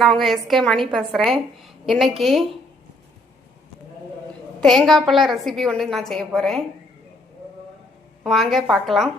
நான் உங்கள் எஸ்கே மணி பேசுகிறேன் இன்றைக்கி தேங்காய் பழ ரெசிபி ஒன்று நான் செய்ய போகிறேன் வாங்க பார்க்கலாம்.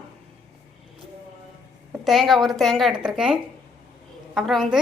தேங்காய் ஒரு தேங்காய் எடுத்திருக்கேன். அப்புறம் வந்து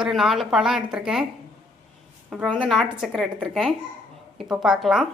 ஒரு நாலு பழம் எடுத்திருக்கேன். அப்புறம் வந்து நாட்டு சக்கரை எடுத்திருக்கேன். இப்போ பார்க்கலாம்.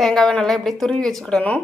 தேங்காவை நல்லா இப்படி துருவி வச்சுக்கிடணும்.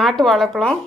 நாட்டு வாழைப்பழம்.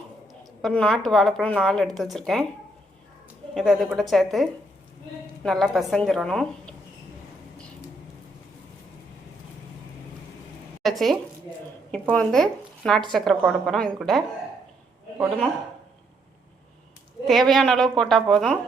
ஒரு நாட்டு வாழைப்பழம் நாலு எடுத்து வச்சுருக்கேன். இதை அது கூட சேர்த்து நல்லா பிசைஞ்சிடணும். வச்சு இப்போ வந்து நாட்டு சக்கரை போட போகிறோம் இது கூட போடுமா தேவையான அளவு போட்டால் போதும்.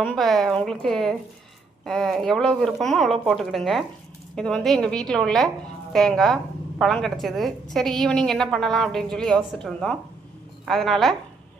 ரொம்ப உங்களுக்கு எவ்வளோ விருப்பமோ அவ்வளோ போட்டுக்கிடுங்க. இது வந்து எங்கள் வீட்டில் உள்ள தேங்காய் பழம் கிடச்சிது. சரி ஈவினிங் என்ன பண்ணலாம் அப்படின்னு சொல்லி யோசிச்சுட்டு இருந்தோம். அதனால்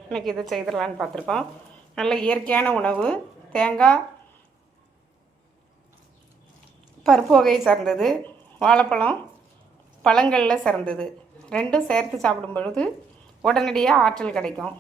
இன்னைக்கு இதை செய்திடலான்னு பார்த்துருக்கோம். நல்ல இயற்கையான உணவு. தேங்காய் பருப்பு வகையை சார்ந்தது. வாழைப்பழம் பழங்களில் சிறந்தது. ரெண்டும் சேர்த்து சாப்பிடும்பொழுது உடனடியாக ஆற்றல் கிடைக்கும்.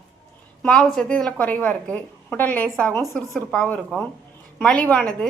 மாவு சத்து இதில் குறைவாக இருக்குது உடல் லேசாகவும் சுறுசுறுப்பாகவும் இருக்கும். மலிவானது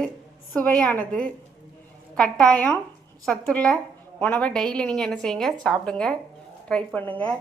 சுவையானது கட்டாயம். சத்துள்ள உணவை டெய்லி நீங்கள் என்ன செய்யுங்க? சாப்பிடுங்க. ட்ரை பண்ணுங்கள்